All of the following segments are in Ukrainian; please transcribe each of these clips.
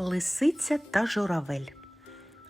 Лисиця та журавель.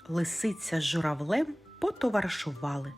Лисиця з журавлем потоваришували.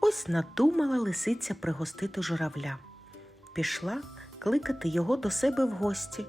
Ось надумала лисиця пригостити журавля. Пішла кликати його до себе в гості.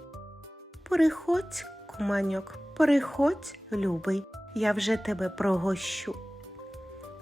Переходь, куманьок, переходь, любий, я вже тебе прогощу.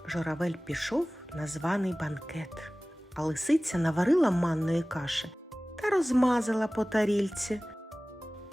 Журавель пішов на званий банкет, а лисиця наварила манної каші та розмазала по тарільці.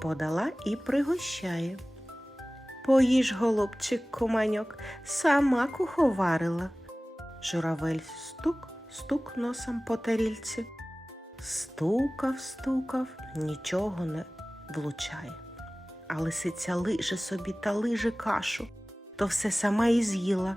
Подала і пригощає. Поїж, голубчик, куманьок, сама куховарила. Журавель стук, стук носом по тарільці. Стукав, стукав, нічого не влучає. А лисиця лиже собі та лиже кашу, то все сама і з'їла.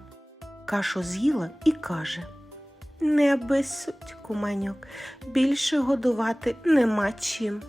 Кашу з'їла і каже Не обесудь, куманьок, більше годувати нема чим.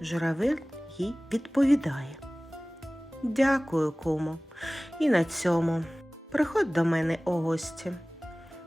Журавель їй відповідає. Дякую, кумо, і на цьому. Приходь до мене у гості.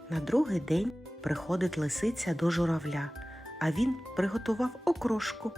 На другий день приходить лисиця до журавля, а він приготував окрошку,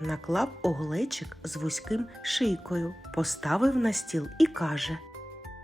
наклав у глечик з вузьким шийкою, поставив на стіл і каже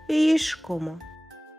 Їж, кумо,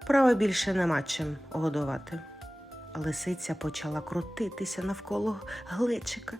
права більше нема чим годувати. Лисиця почала крутитися навколо глечика.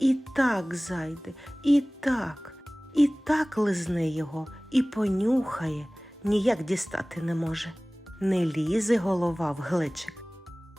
І так зайде, і так, і так лизне його, і понюхає, ніяк дістати не може. Не лізе голова в глечик.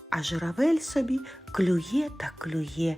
А журавель собі клює та клює,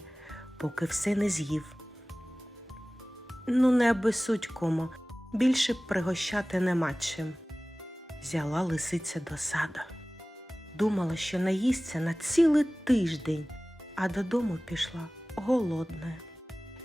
поки все не з'їв. Ну, не обесудь, комо, більше пригощати нема чим. Взяла лисиця до сада. Думала, що наїсться на цілий тиждень, а додому пішла голодна.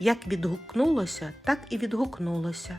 Як відгукнулося, так і відгукнулося.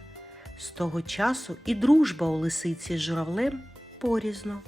З того часу і дружба у лисиці з журавлем порізно.